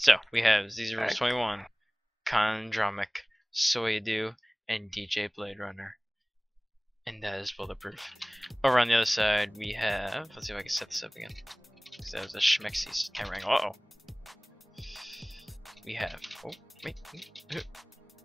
So we have Z021, Kondromic, Soyadu, and DJ Blade Runner. And that is bulletproof. Over on the other side, we have. Let's see if I can set this up again. Because that was a schmexy camera angle. Uh oh. We have. Oh, wait.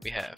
We have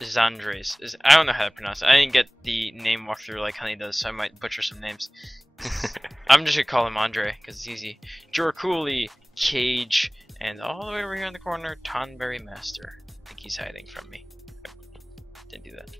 Zandres. Is I don't know how to pronounce it. I didn't get the name walkthrough like Honey does, so I might butcher some names. I'm just gonna call him Andre because it's easy. Jorkuli, Cage, and all the way over here in the corner, Tonberry Master. I think he's hiding from me. Didn't do that.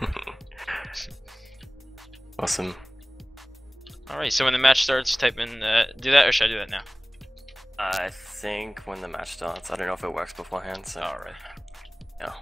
awesome. Alright, so when the match starts, type in, uh, do that, or should I do that now? I think when the match starts, I don't know if it works beforehand, so. Alright. Yeah.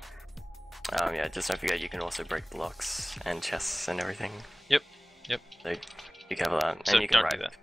Um, yeah, just don't forget you can also break blocks and chests and everything. Yep. Yep. So be careful that. So and you can don't right do that.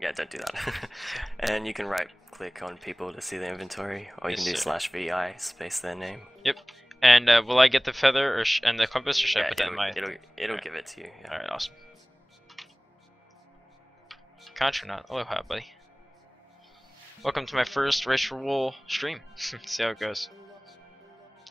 Yeah, don't do that. and you can right click on people to see their inventory, or you Yes, can do sir. slash VI space their name. Yep. And uh, will I get the feather or sh and the compass, or should I Yeah, put that in my? it'll, it'll Alright. give it to you. Yeah. Alright, awesome. Contronaut, aloha, buddy. Welcome to my first Race for Wool stream. See how it goes.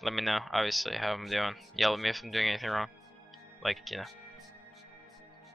Let me know, obviously, how I'm doing. Yell at me if I'm doing anything wrong. Like, you know.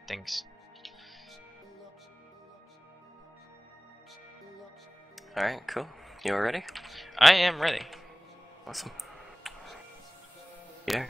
Things. Alright, cool. You all ready? I am ready. Awesome. Yeah.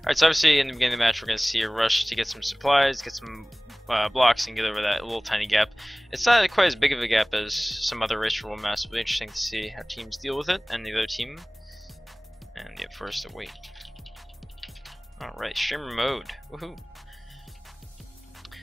Alright, so obviously in the beginning of the match we're going to see a rush to get some supplies, get some uh, blocks, and get over that little tiny gap. It's not quite as big of a gap as some other one maps, but interesting to see how teams deal with it, and the other team. And yet first to wait. Alright, streamer mode. Woohoo.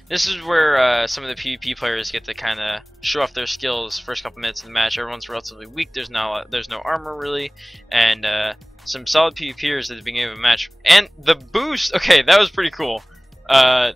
This is where uh, some of the PvP players get to kind of show off their skills first couple minutes of the match. Everyone's relatively weak. There's not a lot, there's no armor really, and uh, some solid PvPers at the beginning of a match. And the boost, okay, that was pretty cool. Uh,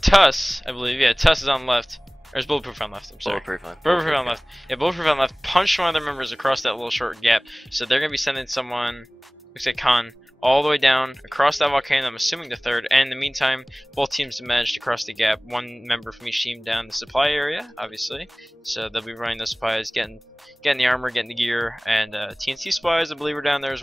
Tuss, I believe, yeah, Tuss is on left. There's Bulletproof on left, I'm sorry. Bulletproof on. Bulletproof on left. Yeah, Bulletproof on left punched one of their members across that little short gap. So they're going to be sending someone, looks like Khan, all the way down across that volcano, I'm assuming the third. And in the meantime, both teams managed to cross the gap. One member from each team down the supply area, obviously. So they'll be running those supplies, getting getting the armor, getting the gear, and uh, TNT spies, I believe, are down there as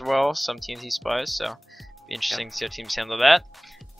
well. Some TNT spies, so be interesting to see how teams handle that.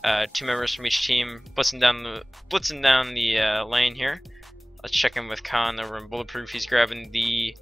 Uh, two members from each team blitzing down the blitzing down the uh, lane here. Let's check in with Khan over in Bulletproof. He's grabbing the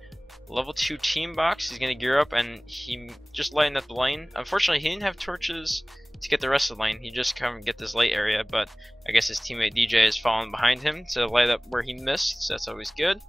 level 2 team box. He's going to gear up and he just lighting up the lane. Unfortunately, he didn't have torches to get the rest of the lane. He just come get this light area, but I guess his teammate DJ is following behind him to light up where he missed, so that's always good.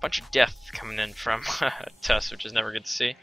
Bunch of death coming in from Tuss, which is never good to see.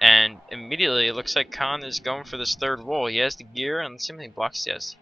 And immediately, it looks like Khan is going for this third wall. He has the gear, and let's see how many blocks he has.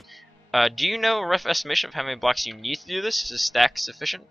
Uh, do you know a rough estimation of how many blocks you need to do this? Is a stack sufficient?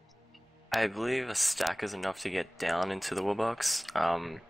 I believe a stack is enough to get down into the box. Um,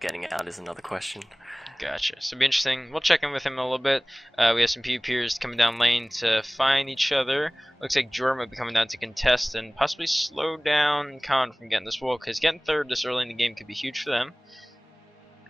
getting out is another question. Gotcha. So it'll be interesting. We'll check in with him a little bit. Uh, we have some PvPers coming down lane to find each other. Looks like Jordan might be coming down to contest and possibly slow down Khan from getting this wall because getting third this early in the game could be huge for them.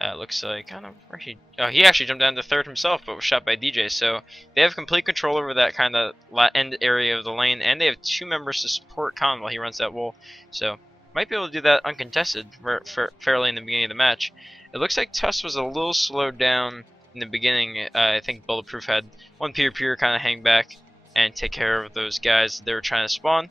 Uh, looks like I don't know where he. Oh, he actually jumped down to third himself, but was shot by DJ. So they have complete control over that kind of end area of the lane, and they have two members to support Khan while he runs that wall. So might be able to do that uncontested fa- fa- fairly in the beginning of the match. It looks like Tuss was a little slowed down in the beginning. Uh, I think Bulletproof had one peer peer kind of hang back and take care of those guys that they were trying to spawn.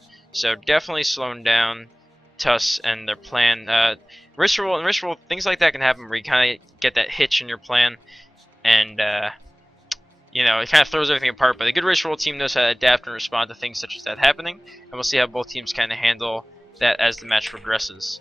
So definitely slowing down Tuss and their plan. Uh, roll and roll, things like that can happen where you kind of get that hitch in your plan, and uh, you know it kind of throws everything apart. But a good roll team knows how to adapt and respond to things such as that happening, and we'll see how both teams kind of handle that as the match progresses.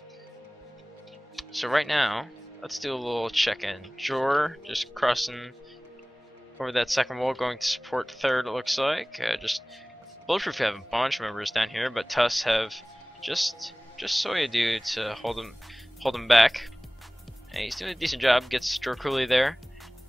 So right now, let's do a little check-in. Jor just crossing over that second wall, going to support third. It looks like uh, just bulletproof have a bunch of members down here, but Tuss have just just Soyadu to hold him hold him back. And he's doing a decent job. Gets Draculi there,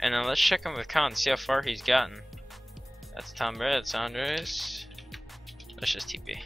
and then let's check him with Khan, see how far he's gotten. That's Tom Brad, that's Andres. Let's just TP.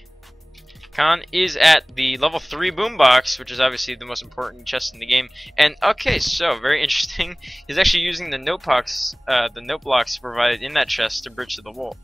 Khan is at the level 3 boombox, which is obviously the most important chest in the game. And okay, so very interesting. He's actually using the note box, uh, the note blocks provided in that chest to bridge to the wall.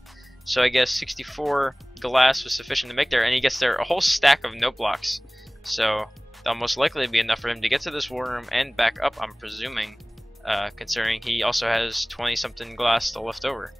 So I guess 64 glass was sufficient to make there, and he gets there a whole stack of note blocks. So that'll most likely be enough for him to get to this war room and back up, I'm presuming, uh, considering he also has 20 something glass still left over.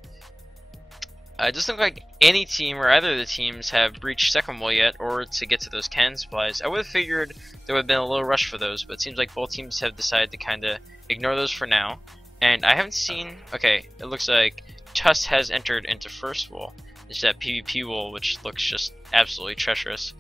Uh, it doesn't look like any team or either of the teams have breached second wall yet or to get to those cannon supplies. I would have figured there would have been a little rush for those, but it seems like both teams have decided to kind of ignore those for now. And I haven't seen... Okay, it looks like TUS has entered into first wall. It's that PvP wall, which looks just absolutely treacherous.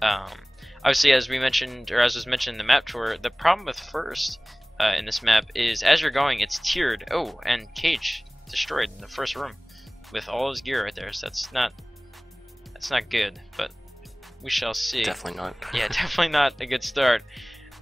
Um, obviously, as we mentioned, or as was mentioned in the map tour, the problem with first uh, in this map is as you're going, it's tiered. Oh, and Cage destroyed in the first room with all his gear right there. So that's not that's not good, but we shall see. Definitely not. yeah, definitely not a good start.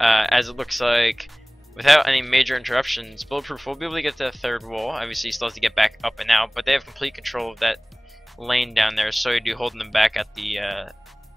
Uh, as it looks like, without any major interruptions, Bulletproof will be able to get to the third wall. Obviously, he still has to get back up and out, but they have complete control of that lane down there. So you do holding them back at the uh,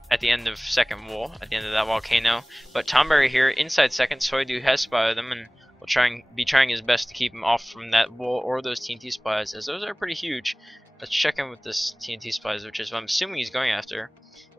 at the end of second wall, at the end of that volcano. But Tonberry here inside second, Soyadu has spotted them and will try and be trying his best to keep him off from that wall or those TNT spies, as those are pretty huge. Let's check in with this TNT spies, which is what I'm assuming he's going after,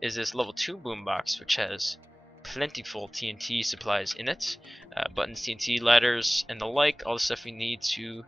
is this level 2 boombox, which has plentiful TNT supplies in it. Uh, buttons, TNT, ladders, and the like, all the stuff we need to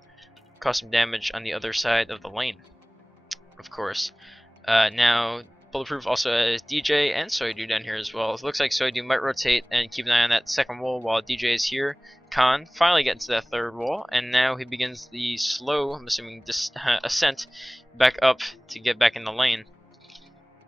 cause some damage on the other side of the lane, of course. Uh, now, Bulletproof also has DJ and Soyadu down here as well. It looks like Soyadu might rotate and keep an eye on that second wall while DJ is here. Khan finally gets to that third wall, and now he begins the slow, I'm assuming, ascent back up to get back in the lane.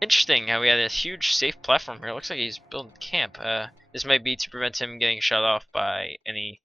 Interesting how we had this huge safe platform here. Looks like he's building camp. Uh, this might be to prevent him getting shot off by any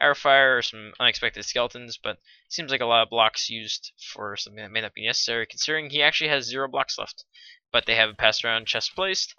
arrow fire or some unexpected skeletons, but seems like a lot of blocks used for something that may not be necessary, considering he actually has zero blocks left. But they have a passed around chest placed,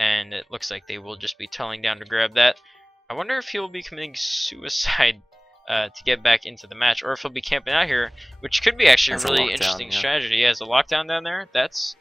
and it looks like they will just be tunneling down to grab that. I wonder if he'll be committing suicide uh, to get back into the match, or if he'll be camping out here, which could be actually a really interesting yeah. strategy. Yeah, as a lockdown down there, that's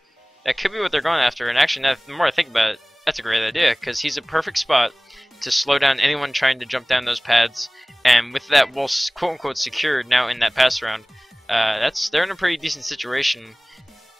that could be what they're going after. And actually, now, the more I think about it, that's a great idea because he's a perfect spot to slow down anyone trying to jump down those pads. And with that wall quote unquote secured now in that pass round, uh, that's they're in a pretty decent situation.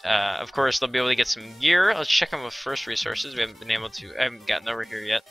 Uh, of course, they'll be able to get some gear. Let's check them with first resources. We haven't been able to. I haven't gotten over here yet.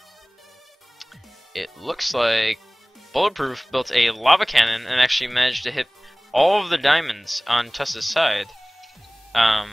It looks like Bulletproof built a lava cannon and actually managed to hit all of the diamonds on TUS's side. Um,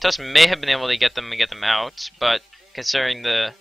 TUS may have been able to get them and get them out, but considering the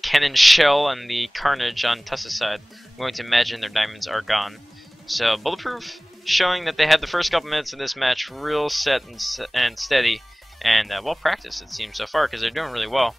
cannon shell and the carnage on TUS's side, I'm going to imagine their diamonds are gone. So Bulletproof showing that they had the first couple minutes of this match real set and, and steady and uh, well practiced it seems so far because they're doing really well.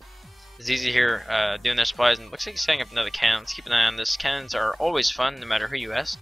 It's Easy here uh, doing their supplies and looks like he's setting up another cannon. Let's keep an eye on this. Cannons are always fun no matter who you ask.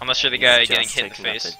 Unless you're the guy getting hit in the face.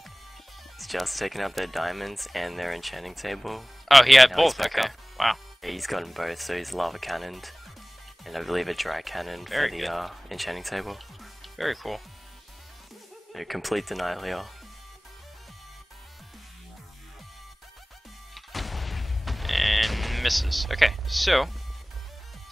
he's just taking out their diamonds and their enchanting table. Oh, he had both, okay. Up. Wow. Yeah, he's gotten both, so he's lava cannoned. And I believe a dry cannon Very for the uh, enchanting table. Very cool. Complete denial here. And misses. Okay, so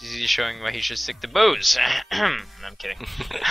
He's showing why he should stick to bows. I'm kidding.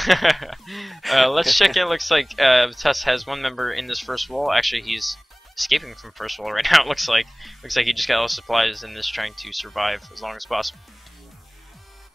uh, let's check it. Looks like uh, TUS has one member in this first wall. Actually, he's escaping from first wall right now. It looks like looks like he just got all supplies and is trying to survive as long as possible.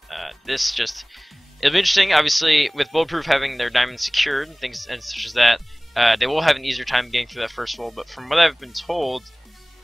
Uh, this just it'll be interesting. Obviously, with bulletproof having their diamonds secured and things and such as that, uh, they will have an easier time getting through that first wall. But from what I've been told,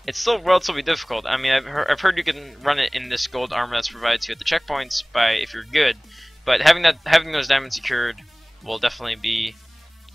it's still relatively difficult. I mean, I've heard, I've heard you can run it in this gold armor that's provided to you at the checkpoints by if you're good, but having that having those diamonds secured will definitely be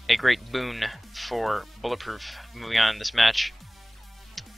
a great boon for Bulletproof moving on in this match.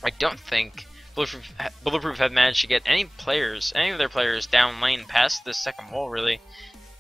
I don't think Bulletproof, Bulletproof have managed to get any players, any of their players down lane past this second wall really.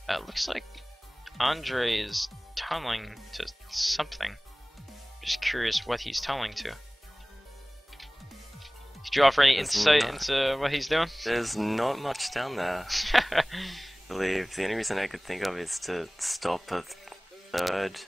Uh, looks like Andre is tunneling to something. Just curious what he's tunneling to. Did you offer any There's insight not, into what he's doing? There's not much down there. I believe the only reason I could think of is to stop a third,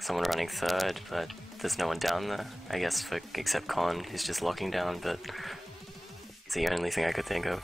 someone running third, but there's no one down there. I guess for except Con, he's just locking down, but it's the only thing I could think of.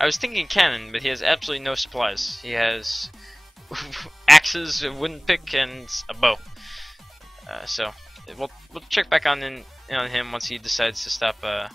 I was thinking cannon, but he has absolutely no supplies. He has axes, a wooden pick, and a bow. Uh, so we'll we'll check back on in on him once he decides to stop uh,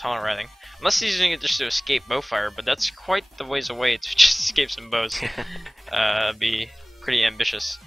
tunnel riding. Unless he's using it just to escape bow fire, but that's quite the ways away to just escape some bows. uh, be pretty ambitious.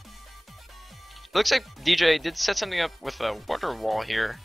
It looks like DJ did set something up with a water wall here.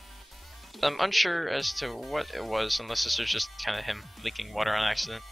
I'm unsure as to what it was, unless this was just kind of him leaking water on accident.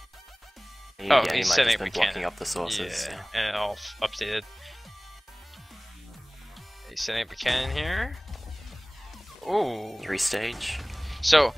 He, Oh, yeah, he's setting up been a cannon. blocking up the sources. yeah, and all f- updated. He's setting up a cannon here. Ooh. Three stage. So,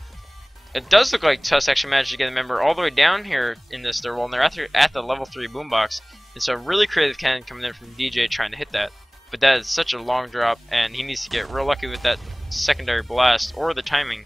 it does look like Tuss actually managed to get a member all the way down here in this third wall, and they're at, the- at the level 3 boombox. And so, really creative cannon coming in from DJ trying to hit that. But that is such a long drop, and he needs to get real lucky with that secondary blast or the timing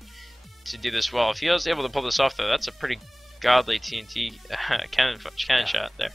to do this well. If he was able to pull this off, though, that's a pretty godly TNT cannon, cannon Yeah. shot there.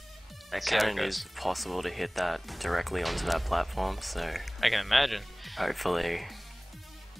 That See cannon is possible to hit that directly onto that platform, so I can imagine. hopefully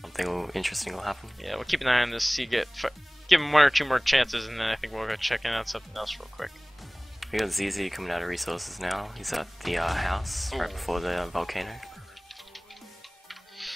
something will, interesting will happen. Yeah, we'll keep an eye on this. See, get give him one or two more chances, and then I think we'll go checking out something else real quick. We got ZZ coming out of resources now. He's at the uh, house right before the volcano.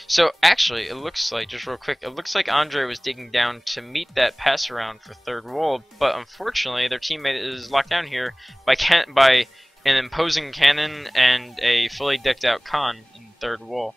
So actually, it looks like just real quick, it looks like Andre was digging down to meet that pass around for third wall, but unfortunately, their teammate is locked down here by can by an imposing cannon and a fully decked out con in third wall.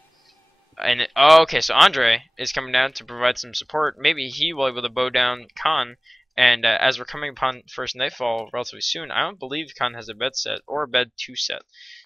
And it- oh, okay, so Andre is coming down to provide some support. Maybe he will able to bow down Khan. And uh, as we're coming upon first nightfall relatively soon, I don't believe Khan has a bed set or a bed two set.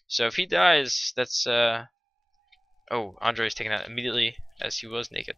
So if he dies, that's uh, Oh, Andre is taken out immediately as he was naked.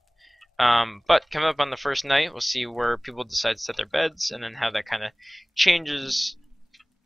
Um, but coming up on the first night, we'll see where people decide to set their beds, and then how that kind of changes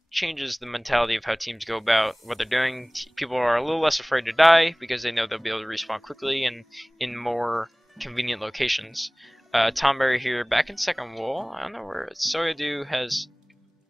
changes the mentality of how teams go about what they're doing. People are a little less afraid to die because they know they'll be able to respawn quickly and in more convenient locations. Uh, Tonberry here, back in second wall. I don't know where Soyadu has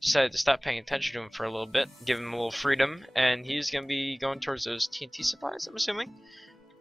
decided to stop paying attention to him for a little bit, give him a little freedom, and he's going to be going towards those TNT supplies, I'm assuming.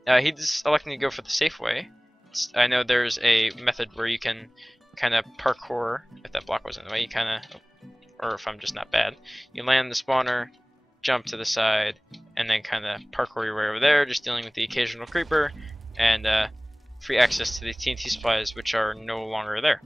Uh, he's electing to go for the safe way. I know there's a method where you can kind of parkour, if that block was in the way, you kind of, or if I'm just not bad, you land the spawner, jump to the side, and then kind of parkour your way over there, just dealing with the occasional creeper, and uh, free access to the TNT supplies, which are no longer there.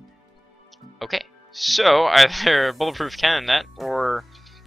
Okay, so either bulletproof cannon that, or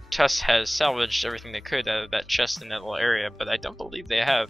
Tuss has salvaged everything they could out of that chest in that little area, but I don't believe they have.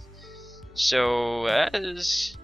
So that is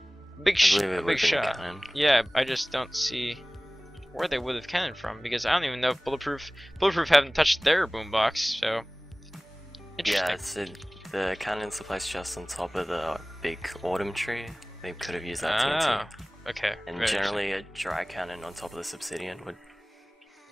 big, sh- a big would have been a shot. cannon. Yeah, I just don't see where they would have cannon from because I don't even know if bulletproof bulletproof haven't touched their boombox. So interesting. Yeah, so the cannon supplies just on top of the big autumn tree. They could have used that Ah, TNT. okay. And generally, a dry cannon on top of the subsidian would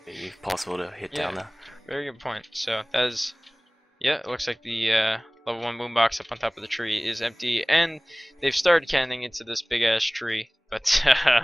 be possible to hit Yeah. down there. Very good point. So that is, yeah, it looks like the uh, level one boombox up on top of the tree is empty, and they've started canning into this big ass tree, but uh,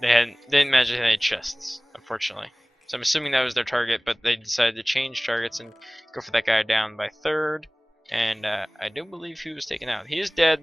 they hadn't they didn't manage any chests, unfortunately. So I'm assuming that was their target, but they decided to change targets and go for that guy down by third, and uh, I do believe he was taken out. He is dead.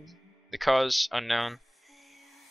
The cause unknown,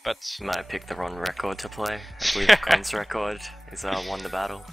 but You might have picked the wrong record to play. I believe Con's record is uh, won the battle.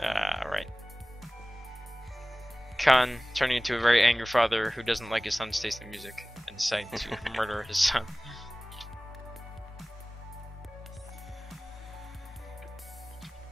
Uh, right. Khan turning into a very angry father who doesn't like his son's taste in music and deciding to murder his son.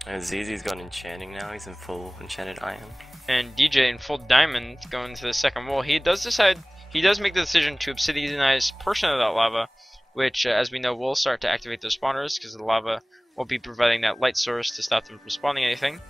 And ZZ's gone enchanting now. He's in full enchanted iron. And DJ in full diamond going to the second wall. He does decide, he does make the decision to obsidianize portion of that lava, which, uh, as we know, will start to activate those spawners because the lava won't be providing that light source to stop them from spawning anything.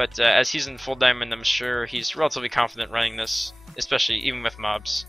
But uh, as he's in full diamond, I'm sure he's relatively confident running this, especially even with mobs.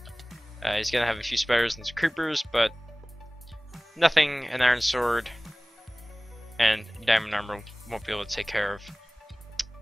Uh, he's gonna have a few spiders and some creepers, but nothing an iron sword and diamond armor won't be able to take care of.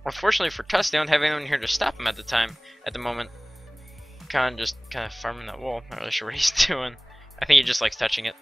Unfortunately for Tuss, they don't have anyone here to stop him at the time, at the moment. Khan just kind of farming that wall. Not really sure what he's doing. I think he just likes touching it.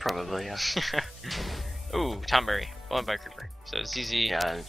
Probably, yeah. Ooh, Tonberry, blown by Creeper. So ZZ Yeah,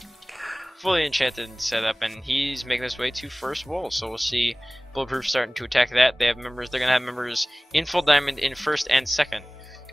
fully enchanted and set up, and he's making his way to first wall. So we'll see Bulletproof starting to attack that. They have members. They're gonna have members in full diamond in first and second.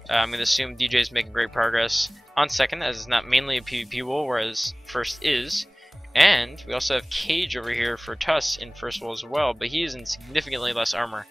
Uh, I'm gonna assume DJ is making great progress on second, as it's not mainly a PvP wall, whereas first is. And we also have Cage over here for Tuss in first wall as well, but he is in significantly less armor.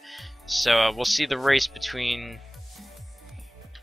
So uh, we'll see the race between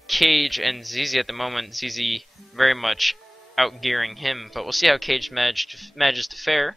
Cage and ZZ at the moment. ZZ very much outgearing him, but we'll see how Cage managed manages to fare.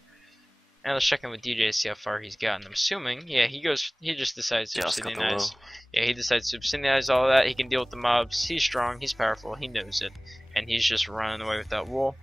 And let's check in with DJ to see how far he's gotten. I'm assuming, yeah, he goes. He just decides to obsidianize. Yeah, he decides to obsidianize all that. He can deal with the mobs. He's strong. He's powerful. He knows it, and he's just running away with that wool.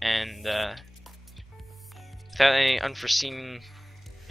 And uh, without any unforeseen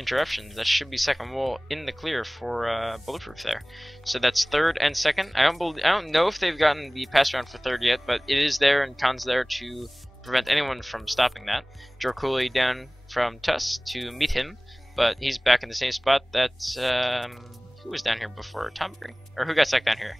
interruptions, that should be second wool in the clear for uh, bulletproof there. So that's third and second. I don't believe, I don't know if they've gotten the pass around for third yet, but it is there, and Khan's there to prevent anyone from stopping that. Joe down from Tuss to meet him, but he's back in the same spot that um, who was down here before? Tom Green? Or who got stuck down here?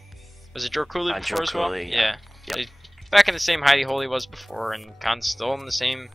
Was it Joe Uh, before as well? Cooley, yeah. Yep. Back in the same hidey hole he was before, and Khan's still in the same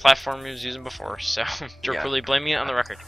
platform he was using before. So Joe Yeah. really blaming it on the record.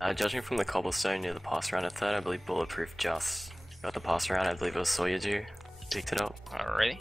Uh, judging from the cobblestone near the pass around at third, I believe Bulletproof just got the pass around. I believe it was Soyadu picked it up. Alrighty.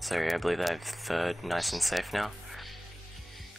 So I believe they have third, nice and safe now.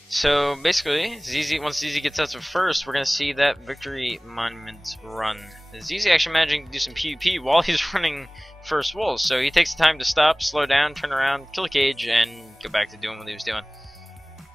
So basically, ZZ once ZZ gets out to first, we're gonna see that victory monument run. ZZ actually managing to do some PvP while he's running first wolves, so he takes the time to stop, slow down, turn around, kill a cage, and go back to doing what he was doing.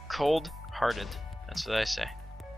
Cold-hearted, that's what I say.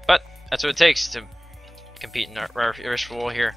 But that's what it takes to compete in Rift Wall here,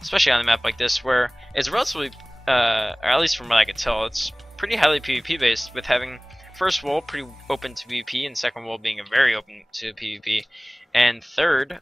especially on a map like this where it's relatively, uh, or at least from what I can tell, it's pretty highly PvP based with having first wall pretty open to PvP, and second wall being a very open to PvP, and third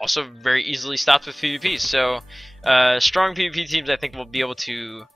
also very easily stopped with PvP. So uh, strong PvP teams, I think, will be able to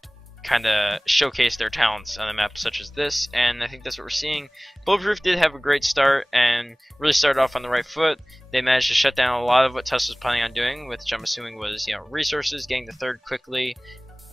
kind of showcase their talents on a map such as this, and I think that's what we're seeing. Bulletproof did have a great start and really started off on the right foot. They managed to shut down a lot of what Tuss was planning on doing, which I'm assuming was you know resources, getting the third quickly,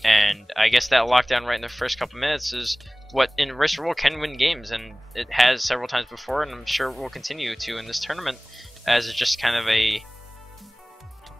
and I guess that lockdown right in the first couple minutes is what in Race for can win games, and it has several times before, and I'm sure it will continue to in this tournament, as it's just kind of a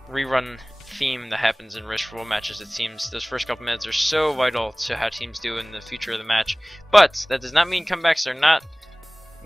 rerun theme that happens in Race for matches. It seems those first couple minutes are so vital to how teams do in the future of the match, but that does not mean comebacks are not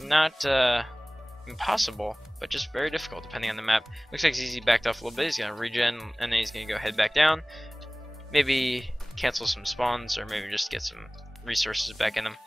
not uh, impossible, but just very difficult depending on the map. Looks like ZZ backed off a little bit. He's gonna regen, and then he's gonna go head back down. Maybe cancel some spawns, or maybe just get some resources back in him.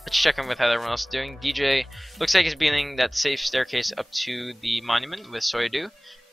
Let's check in with how everyone else is doing. DJ looks like he's beginning that safe staircase up to the monument with Soyadu.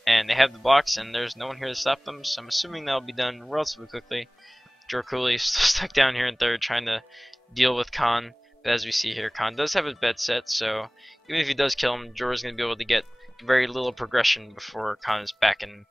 And they have the blocks, and there's no one here to stop them, so I'm assuming that'll be done relatively quickly. Cooley is still stuck down here in third, trying to deal with Khan. But as we see here, Khan does have his bed set, so even if he does kill him, Jorah's going to be able to get very little progression before Khan is back and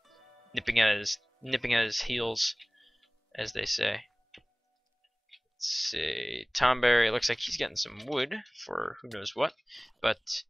nipping at his nipping at his heels, as they say. Let's see. Tonberry looks like he's getting some wood for who knows what, but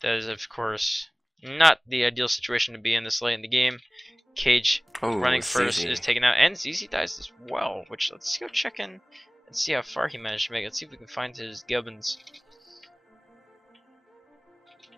that is of course not the ideal situation to be in this late in the game. Cage Oh, running first ZZ. is taken out, and ZZ dies as well. Which let's go check in and see how far he managed to make. Let's see if we can find his gubbins.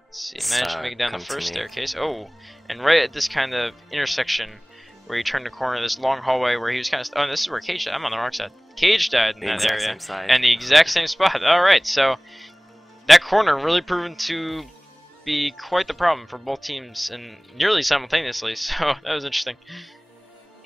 Let's see, managed to make it down the first staircase. Oh, and right at this kind of intersection where you turn the corner, this long hallway where he was kind of. Oh, and this is where Cage died. I'm on the wrong side. Cage died in The that area and the exact same spot. All right, so that corner really proven to be quite the problem for both teams and nearly simultaneously. So that was interesting.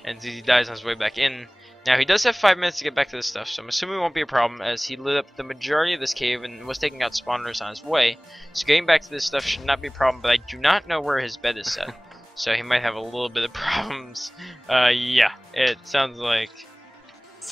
And ZZ dies on his way back in. Now he does have five minutes to get back to this stuff, so I'm assuming it won't be a problem as he lit up the majority of this cave and was taking out spawners on his way. So getting back to this stuff should not be a problem, but I do not know where his bed is set. so he might have a little bit of problems. Uh, yeah, it sounds like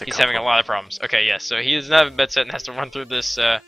He's having a lot of problems. Okay, yes, so he does not have a bed set and has to run through this uh,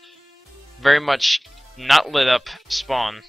very much not lit up spawn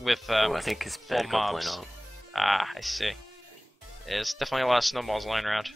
with Ooh, um, I think bed got mobs. ah, I see. There's definitely a lot of snowballs lying around.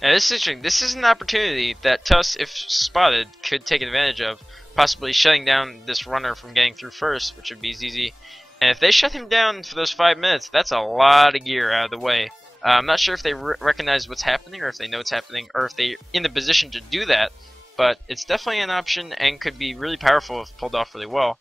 Now this is interesting. This is an opportunity that Tuss, if spotted, could take advantage of, possibly shutting down this runner from getting through first, which would be ZZ. And if they shut him down for those five minutes, that's a lot of gear out of the way. Uh, I'm not sure if they re recognize what's happening, or if they know what's happening, or if they're in the position to do that. But it's definitely an option and could be really powerful if pulled off really well.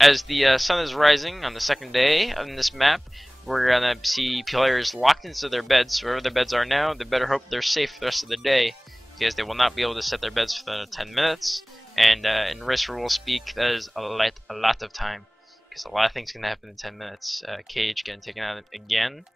As the uh, sun is rising on the second day on this map, we're gonna see players locked into their beds. Wherever their beds are now, they better hope they're safe for the rest of the day, because they will not be able to set their beds for the 10 minutes. And uh, in for Will speak, that is a lot, a lot of time, because a lot of things can happen in 10 minutes. Uh, Cage getting taken out again.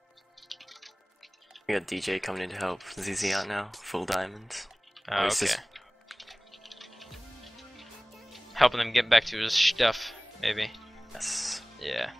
We got DJ coming in to help ZZ out now. Full diamonds. Oh, okay. Helping him get back to his stuff, maybe. Yes. Yeah.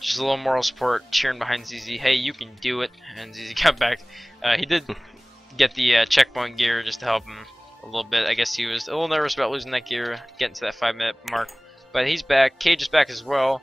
Just a little moral support, cheering behind ZZ. Hey, you can do it. And ZZ got back. Uh, he did get the uh, checkpoint gear just to help him a little bit. I guess he was a little nervous about losing that gear, getting to that five minute mark. But he's back. Cage is back as well.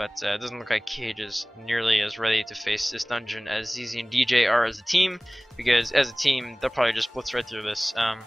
But uh, it doesn't look like Cage is nearly as ready to face this dungeon as ZZ and DJ are as a team. Because as a team, they'll probably just blitz right through this. Um,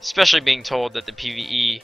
especially being told that the PvE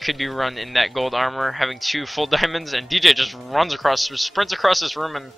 could be run in that gold armor, having two full diamonds, and DJ just runs across, sprints across this room and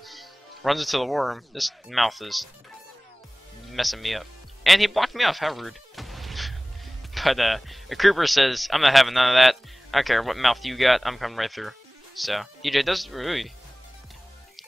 runs into the war room. This mouth is messing me up. And he blocked me off, how rude. but uh, a creeper says, I'm not having none of that. I don't care what mouth you got, I'm coming right through. So, DJ does, ooh.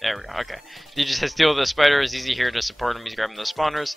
There we go, okay. DJ says, deal with the spider, is easy here to support him, he's grabbing those spawners.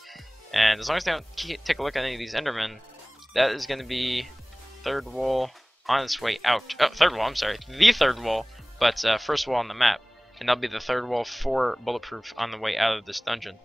And as long as they don't take a look at any of these endermen, that is going to be third wall on its way out. Oh, third wall, I'm sorry. The third wall, but uh, first wall on the map. And that'll be the third wall for Bulletproof on the way out of this dungeon.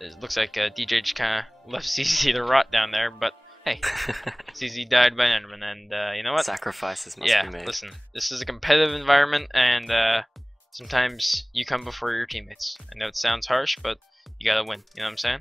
It looks like uh, DJ just kind of left ZZ to rot down there, but hey, ZZ died by an Enderman, and uh, you know what? Sacrifices must yeah, be made. listen, this is a competitive environment, and uh, sometimes you come before your teammates. I know it sounds harsh, but you gotta win. You know what I'm saying?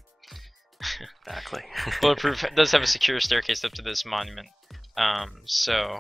Exactly. Bulletproof does have a secure staircase up to this monument. Um, so,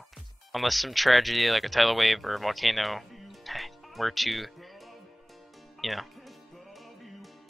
unless some tragedy like a tidal wave or a volcano were to, you know,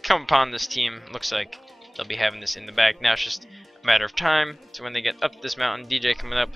come upon this team, looks like they'll be having this in the bag. Now it's just a matter of time to when they get up this mountain. DJ coming up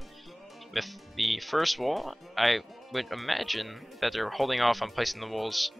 with the first wall. I would imagine that they're holding off on placing the walls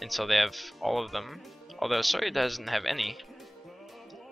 until they have all of them. Although Sawyer doesn't have any.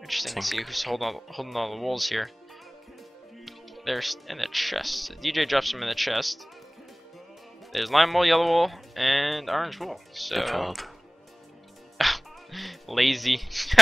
Interesting to see who's holding all, holding all the walls here. There's in the chest. DJ drops them in the chest. There's lime wool, yellow wool, and orange wool. So. Lazy.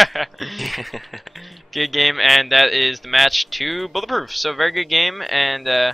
good game, and that is the match to Bulletproof. So very good game, and uh,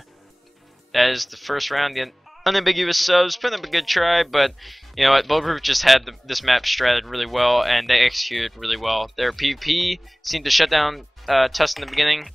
that is the first round. The unambiguous subs put up a good try, but you know what? Bulletproof just had the, this map stratted really well, and they executed really well. Their PvP seemed to shut down uh, Tusk in the beginning,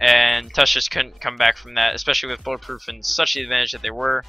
and Tusk just couldn't come back from that, especially with Bulletproof and such the advantage that they were.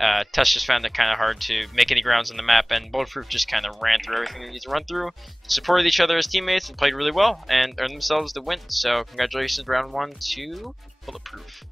Uh, Tusk just found it kind of hard to make any grounds on the map, and Bulletproof just kind of ran through everything they needed to run through, supported each other as teammates, and played really well, and earned themselves the win. So congratulations, round one to Bulletproof.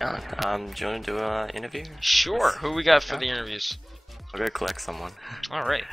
Yeah, um, do you want to do an interview? Sure. Who we got for the interviews? I'll go collect someone. All right.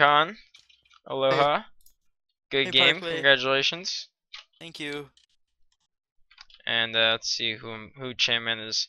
Khan, aloha. Good Hey, game. Parkway. Congratulations. Thank you. And uh, let's see who who Chairman is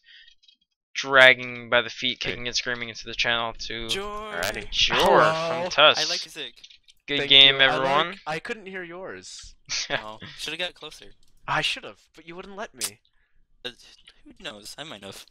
dragging by the feet, kicking and screaming into the channel to George. Alrighty. Sure from Tusk. I like music. Good Thank game, you. I everyone. like- I couldn't hear yours. Oh, should have got closer. I should have, but you wouldn't let me. But who knows? I might have.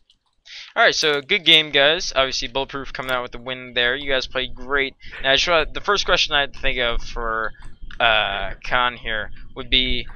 Alright, so good game, guys. Obviously, Bulletproof coming out with the win there. You guys played great. Now, I just want, the first question I had to think of for uh, Khan here would be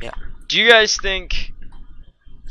Yeah. Do you guys think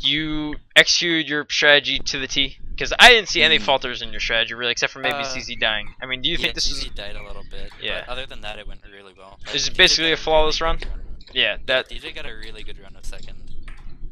you executed your strategy to the T? Because I didn't see any Mm. falters in your strategy, really, except for maybe Uh, ZZ dying. I mean, do you yeah, think this is. ZZ died a little bit. Yeah. Other than that, it went really well. Like, Is basically a flawless really run? good Yeah, that. DJ got a really good run of.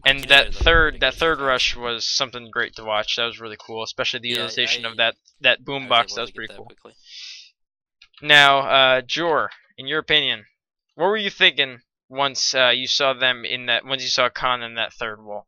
And Kid that third that third rush was something great to watch. That was really cool, especially the Yeah, utilization I- of that that I boom box. That was pretty that cool. quickly. Now, uh, Jor, in your opinion, what were you thinking once uh, you saw them in that? Once you saw Khan in that third wall?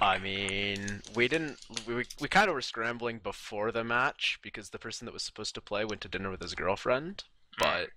I mean, we didn't. We, we, we kind of were scrambling before the match because the person that was supposed to play went to dinner with his girlfriend. But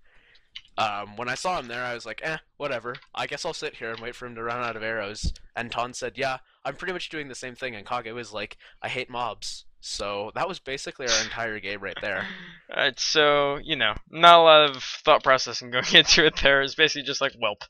um, when I saw him there, I was like, eh, whatever. I guess I'll sit here and wait for him to run out of arrows. And Ton said, yeah, I'm pretty much doing the same thing. And Kage was like, I hate mobs. So that was basically our entire game right there. Alright, so you know, not a lot of thought processing going into it. There it's basically just like whelp.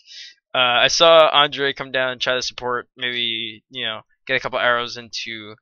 Uh, I saw Andre come down and try to support, maybe you know, get a couple arrows into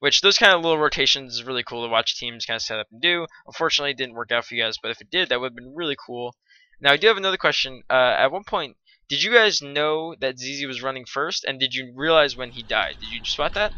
Which those kind of little rotations is really cool to watch teams kind of set up and do. Unfortunately, it didn't work out for you guys, but if it did, that would have been really cool. Now, I do have another question. Uh, at one point, did you guys know that ZZ was running first, and did you realize when he died? Did you spot that?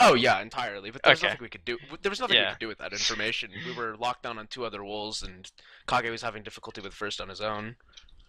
Oh yeah, entirely. But there was Okay. nothing we could do. There was nothing Yeah. we could do with that information. We were locked down on two other wolves, and Kage was having difficulty with first on his own.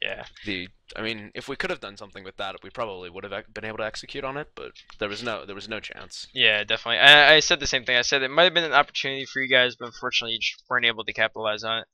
Yeah. The, I mean, if we could have done something with that, we probably would have been able to execute on it. But there was no, there was no chance. Yeah, definitely. I, I said the same thing. I said it might have been an opportunity for you guys, but unfortunately, you just weren't able to capitalize on it.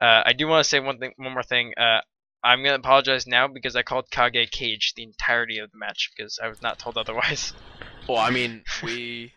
Uh, I do want to say one thing, one more thing. Uh, I'm gonna apologize now because I called Kage Cage the entirety of the match because I was not told otherwise. Well, I mean, we,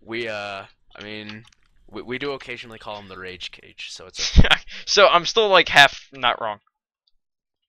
we, uh, I mean, we, we do occasionally call him the Rage Cage, so it's okay. so I'm still like half not wrong.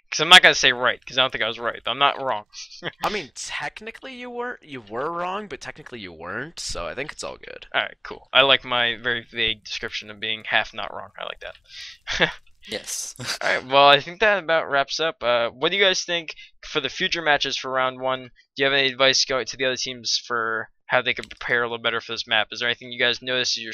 Because I'm not gonna say right because I don't think I was right. I'm not wrong. I mean, technically you were you were wrong, but technically you weren't. So I think it's all good. All right, cool. I like my very vague description of being half not wrong. I like that. Yes. All right. Well, I think that about wraps up. Uh, what do you guys think for the future matches for round one? Do you have any advice going to the other teams for how they could prepare a little better for this map? Is there anything you guys noticed as you're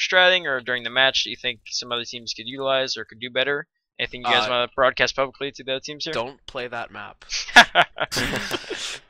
stratting or during the match that you think some other teams could utilize or could do better? Anything you guys Uh, want to broadcast publicly to the other teams here? Don't play that map.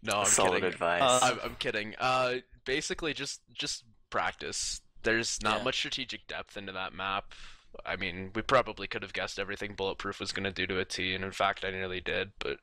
No, I'm Solid kidding. advice. Uh, I'm, I'm kidding. Uh, basically, just just practice. There's not Yeah. much strategic depth into that map. I mean, we probably could have guessed everything Bulletproof was going to do to a T, and in fact, I nearly did. But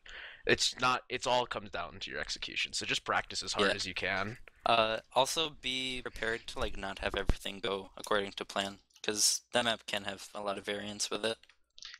it's not. It's all comes down to your execution. So just practice as hard Yeah. as you can. Uh, also be prepared to like not have everything go according to plan, because that map can have a lot of variance with it.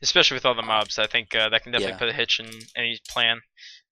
Especially with all the mobs, I think uh, that can definitely Yeah. put a hitch in any plan.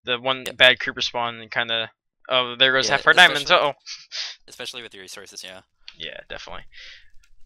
The one Yep. bad creeper spawn and kind of, oh, there goes Yeah, half our diamonds. Uh oh. Especially with your resources, yeah. Yeah, definitely.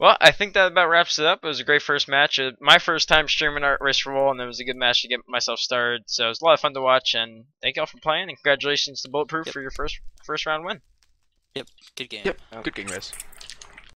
Well, I think that about wraps it up. It was a great first match. Uh, my first time streaming Art Race for Wool, and it was a good match to get myself started. So it was a lot of fun to watch, and thank y'all for playing, and congratulations to Bulletproof Yep. for your first first round win. Yep, good game. Yep. Good game, guys.